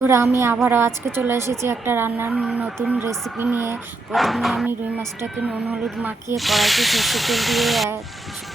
বন্ধুরা আমি আবারও আজকে চলে এসেছি একটা রান্নার নতুন রেসিপি নিয়ে। প্রথমে আমি রুই মাছটাকে নুন, হলুদ মাখিয়ে কড়াইতে সর্ষে তেল দিয়ে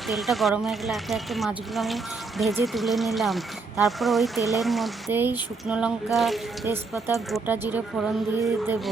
তেলটা গরম হয়ে গেলে একে একে মাছগুলো আমি ভেজে তুলে নিলাম। তারপর ওই তেলের মধ্যেই শুকনো লঙ্কা, তেজপাতা, গোটা জিরে, ফোড়ন দিয়ে দেব।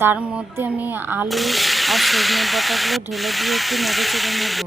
তার মধ্যে আমি আলু আর সজনে ডাঁটাগুলো ঢেলে দিয়ে একটু নেড়ে চেড়ে নেব।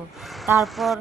তারপর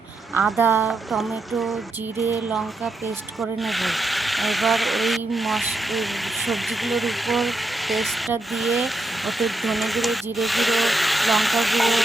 আদা, টমেটো, জিরে, লঙ্কা পেস্ট করে নেব। এবার ওই মশ সবজিগুলোর উপর পেস্টটা দিয়ে ওতে ধনে গুঁড়ো, জিরে গুঁড়ো, লঙ্কা গুঁড়ো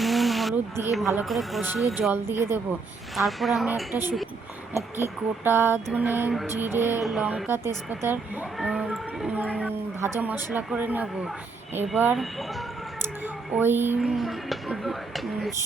নুন, হলুদ দিয়ে ভালো করে কষিয়ে জল দিয়ে দেব। তারপর আমি একটা কি গোটা ধনে, জিরে, লঙ্কা, তেজপাতার ভাজা মশলা করে নেব। এবার ওই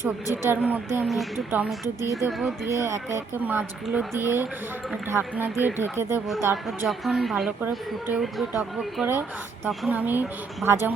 সবজিটার মধ্যে আমি একটু টমেটো দিয়ে দেব, দিয়ে একে একে মাছগুলো দিয়ে ঢাকনা দিয়ে ঢেকে দেব। তারপর যখন ভালো করে ফুটে উঠবে টকবক করে, তখন আমি ভাজা